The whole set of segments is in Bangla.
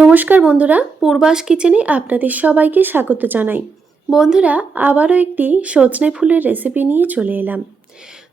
নমস্কার বন্ধুরা, পূর্বাস কিচেনে আপনাদের সবাইকে স্বাগত জানাই। বন্ধুরা, আবারও একটি সজনে ফুলের রেসিপি নিয়ে চলে এলাম।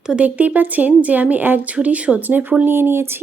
তো দেখতেই পাচ্ছেন যে আমি এক ঝুড়ি সজনে ফুল নিয়ে নিয়েছি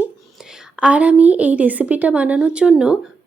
আর আমি এই রেসিপিটা বানানোর জন্য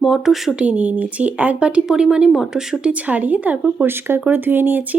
মটরশুঁটি নিয়ে নিয়েছি। এক বাটি পরিমাণে মটরশুঁটি ছাড়িয়ে তারপর পরিষ্কার করে ধুয়ে নিয়েছি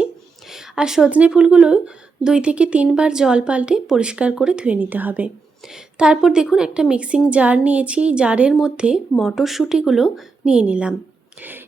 আর সজনে ফুলগুলো দুই থেকে তিনবার জল পাল্টে পরিষ্কার করে ধুয়ে নিতে হবে। তারপর দেখুন একটা মিক্সিং জার নিয়েছি জারের মধ্যে মটরশুঁটিগুলো নিয়ে নিলাম।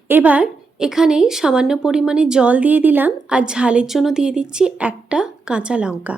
এবার এখানে সামান্য পরিমাণে জল দিয়ে দিলাম আর ঝালের জন্য দিয়ে দিচ্ছি একটা কাঁচা লঙ্কা।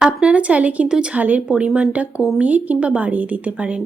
আপনারা চাইলে কিন্তু ঝালের পরিমাণটা কমিয়ে কিংবা বাড়িয়ে দিতে পারেন।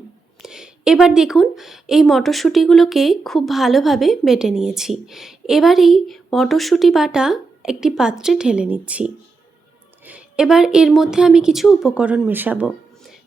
এবার দেখুন এই মটরশুঁটিগুলোকে খুব ভালোভাবে বেটে নিয়েছি। এবার এই মটরশুঁটি বাটা একটি পাত্রে ঢেলে নিচ্ছি। এবার এর মধ্যে আমি কিছু উপকরণ মেশাবো।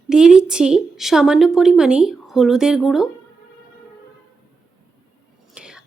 দিয়ে দিচ্ছি সামান্য পরিমাণে হলুদের গুঁড়ো।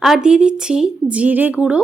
আর দিয়ে দিচ্ছি জিরে গুঁড়ো,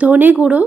ধনে গুঁড়ো,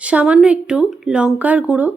সামান্য একটু লঙ্কার গুঁড়ো।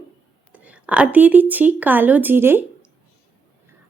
আর দিয়ে দিচ্ছি কালো জিরে।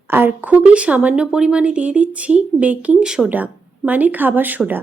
আর খুবই সামান্য পরিমাণে দিয়ে দিচ্ছি বেকিং সোডা মানে খাবার সোডা।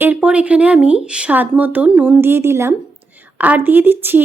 এরপর এখানে আমি স্বাদ মতো নুন দিয়ে দিলাম। আর দিয়ে দিচ্ছি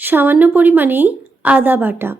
সামান্য পরিমাণে আদা বাটা।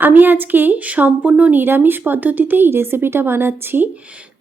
আমি আজকে সম্পূর্ণ নিরামিষ পদ্ধতিতে এই রেসিপিটা বানাচ্ছি,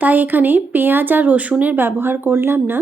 তাই এখানে পেঁয়াজ আর রসুনের ব্যবহার করলাম না,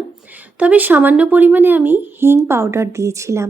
তবে সামান্য পরিমাণে আমি হিং পাউডার দিয়েছিলাম।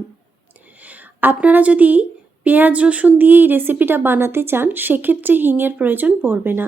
আপনারা যদি পেঁয়াজ, রসুন দিয়ে এই রেসিপিটা বানাতে চান, সেক্ষেত্রে হিংয়ের প্রয়োজন পড়বে না।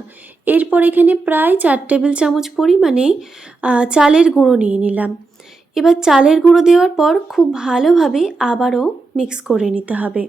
এরপর এখানে প্রায় চার টেবিল চামচ পরিমাণে চালের গুঁড়ো নিয়ে নিলাম। এবার চালের গুঁড়ো দেওয়ার পর খুব ভালোভাবে আবারও মিক্স করে নিতে হবে।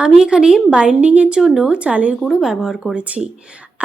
আমি এখানে বাইন্ডিংয়ের জন্য চালের গুঁড়ো ব্যবহার করেছি।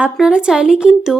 আপনারা চাইলে কিন্তু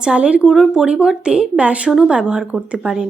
চালের গুঁড়োর পরিবর্তে বেসনও ব্যবহার করতে পারেন।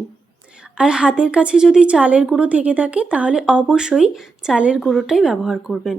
আর হাতের কাছে যদি চালের গুঁড়ো থেকে থাকে, তাহলে অবশ্যই চালের গুঁড়োটাই ব্যবহার করবেন।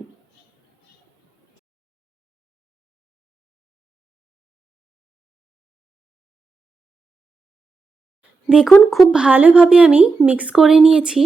দেখুন, খুব ভালোভাবে আমি মিক্স করে নিয়েছি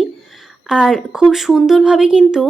আর খুব সুন্দরভাবে কিন্তু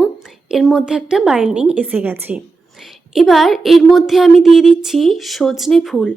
এর মধ্যে একটা বাইন্ডিং এসে গেছে। এবার এর মধ্যে আমি দিয়ে দিচ্ছি সজনে ফুল।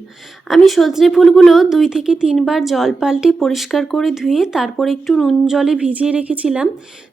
আমি সজনে ফুলগুলো দুই থেকে তিনবার জল পাল্টে পরিষ্কার করে ধুয়ে তারপর একটু নুন জলে ভিজিয়ে রেখেছিলাম।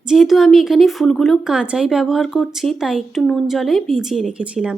যেহেতু আমি এখানে ফুলগুলো কাঁচাই ব্যবহার করছি, তাই একটু নুন জলে ভিজিয়ে রেখেছিলাম।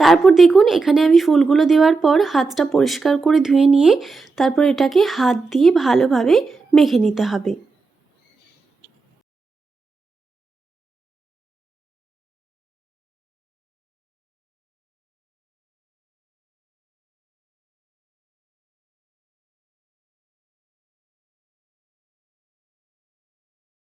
তারপর দেখুন, এখানে আমি ফুলগুলো দেওয়ার পর হাতটা পরিষ্কার করে ধুয়ে নিয়ে তারপর এটাকে হাত দিয়ে ভালোভাবে মেখে নিতে হবে।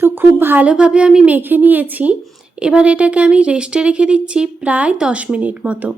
তো খুব ভালোভাবে আমি মেখে নিয়েছি। এবার এটাকে আমি রেস্টে রেখে দিচ্ছি প্রায় দশ মিনিট মতো।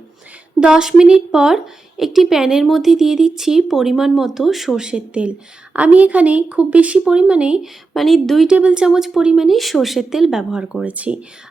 দশ মিনিট পর একটি প্যানের মধ্যে দিয়ে দিচ্ছি পরিমাণ মতো সর্ষের তেল। আমি এখানে খুব বেশি পরিমাণে মানে দুই টেবিল চামচ পরিমাণে সর্ষের তেল ব্যবহার করেছি।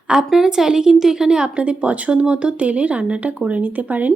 আপনারা চাইলে কিন্তু এখানে আপনাদের পছন্দ মতো তেলে রান্নাটা করে নিতে পারেন।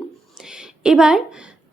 এবার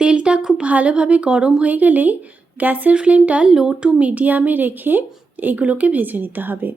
তেলটা খুব ভালোভাবে গরম হয়ে গেলে গ্যাসের ফ্লেমটা লো টু মিডিয়ামে রেখে এইগুলোকে ভেজে নিতে হবে।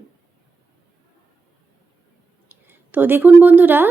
তো দেখুন বন্ধুরা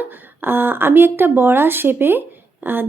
আমি একটা বড়া শেপে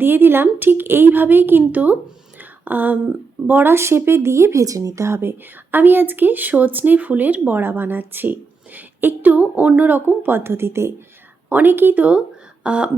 দিয়ে দিলাম। ঠিক এইভাবেই কিন্তু বড়া শেপে দিয়ে ভেজে নিতে হবে। আমি আজকে সজনে ফুলের বড়া বানাচ্ছি, একটু অন্যরকম পদ্ধতিতে। অনেকেই তো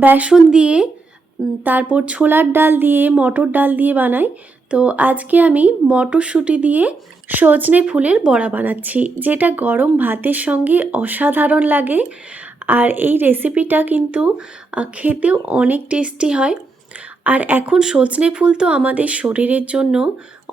বেসন দিয়ে তারপর ছোলার ডাল দিয়ে, মটর ডাল দিয়ে বানায়। তো আজকে আমি মটরশুঁটি দিয়ে সজনে ফুলের বড়া বানাচ্ছি, যেটা গরম ভাতের সঙ্গে অসাধারণ লাগে। আর এই রেসিপিটা কিন্তু খেতেও অনেক টেস্টি হয়। আর এখন সজনে ফুল তো আমাদের শরীরের জন্য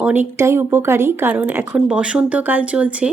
অনেকটাই উপকারী, কারণ এখন বসন্তকাল চলছে।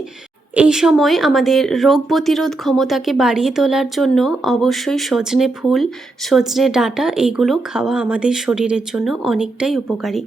এই সময় আমাদের রোগ প্রতিরোধ ক্ষমতাকে বাড়িয়ে তোলার জন্য অবশ্যই সজনে ফুল, সজনে ডাঁটা, এইগুলো খাওয়া আমাদের শরীরের জন্য অনেকটাই উপকারী।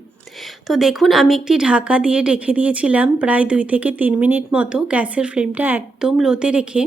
তো দেখুন, আমি একটি ঢাকা দিয়ে রেখে দিয়েছিলাম প্রায় দুই থেকে তিন মিনিট মতো গ্যাসের ফ্লেমটা একদম লোতে রেখে।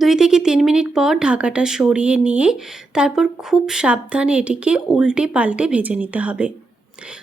দুই থেকে তিন মিনিট পর ঢাকাটা সরিয়ে নিয়ে তারপর খুব সাবধানে এটিকে উল্টে পাল্টে ভেজে নিতে হবে।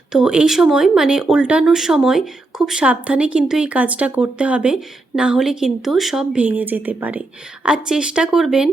তো এই সময় মানে উল্টানোর সময় খুব সাবধানে কিন্তু এই কাজটা করতে হবে, না হলে কিন্তু সব ভেঙে যেতে পারে। আর চেষ্টা করবেন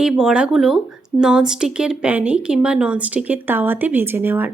এই বড়াগুলো ননস্টিকের প্যানে কিংবা ননস্টিকের তাওয়াতে ভেজে নেওয়ার।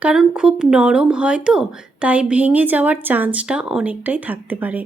কারণ খুব নরম হয় তো, তাই ভেঙে যাওয়ার চান্সটা অনেকটাই থাকতে পারে।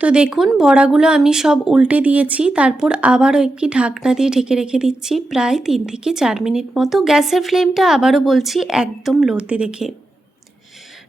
তো দেখুন, বড়াগুলো আমি সব উল্টে দিয়েছি, তারপর আবারও একটি ঢাকনা দিয়ে ঢেকে রেখে দিচ্ছি, প্রায় তিন থেকে চার মিনিট মতো। গ্যাসের ফ্লেমটা আবারও বলছি একদম লোতে রেখে।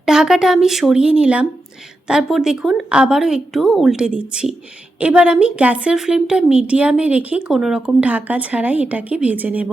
ঢাকাটা আমি সরিয়ে নিলাম। তারপর দেখুন, আবারও একটু উল্টে দিচ্ছি। এবার আমি গ্যাসের ফ্লেমটা মিডিয়ামে রেখে কোনো রকম ঢাকা ছাড়াই এটাকে ভেজে নেব।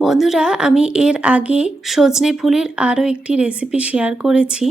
বন্ধুরা, আমি এর আগে সজনে ফুলের আরও একটি রেসিপি শেয়ার করেছি।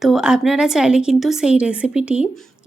তো আপনারা চাইলে কিন্তু সেই রেসিপিটি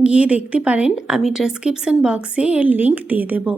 গিয়ে দেখতে পারেন। আমি ডেসক্রিপশন বক্সে এর লিংক দিয়ে দেবো।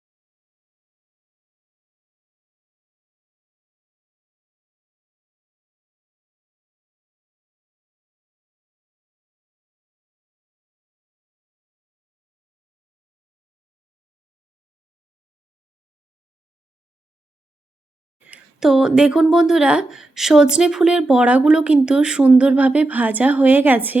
তো দেখুন বন্ধুরা, সজনে ফুলের বড়াগুলো কিন্তু সুন্দরভাবে ভাজা হয়ে গেছে।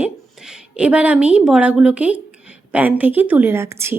এবার আমি বড়াগুলোকে প্যান থেকে তুলে রাখছি।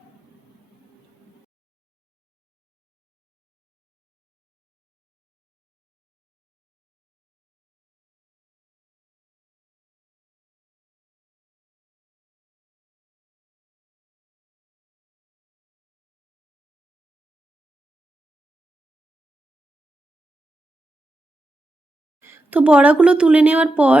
তো বড়াগুলো তুলে নেওয়ার পর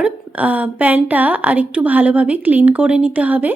প্যানটা আর একটু ভালোভাবে ক্লিন করে নিতে হবে।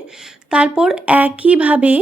তারপর একইভাবে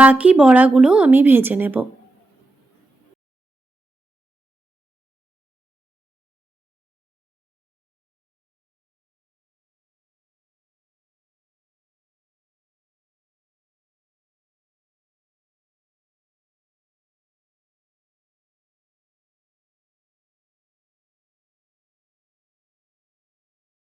বাকি বড়াগুলো আমি ভেজে নেব।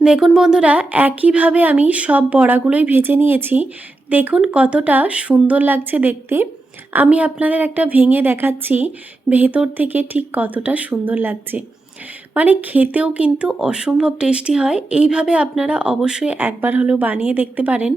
দেখুন বন্ধুরা, একইভাবে আমি সব বড়াগুলোই ভেজে নিয়েছি। দেখুন কতটা সুন্দর লাগছে দেখতে। আমি আপনাদের একটা ভেঙে দেখাচ্ছি, ভেতর থেকে ঠিক কতটা সুন্দর লাগছে। মানে খেতেও কিন্তু অসম্ভব টেস্টি হয়, এইভাবে আপনারা অবশ্যই একবার হলেও বানিয়ে দেখতে পারেন।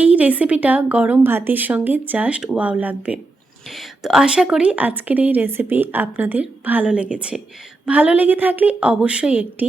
এই রেসিপিটা গরম ভাতের সঙ্গে জাস্ট ওয়াও লাগবে। তো আশা করি আজকের এই রেসিপি আপনাদের ভালো লেগেছে। ভালো লেগে থাকলে অবশ্যই একটি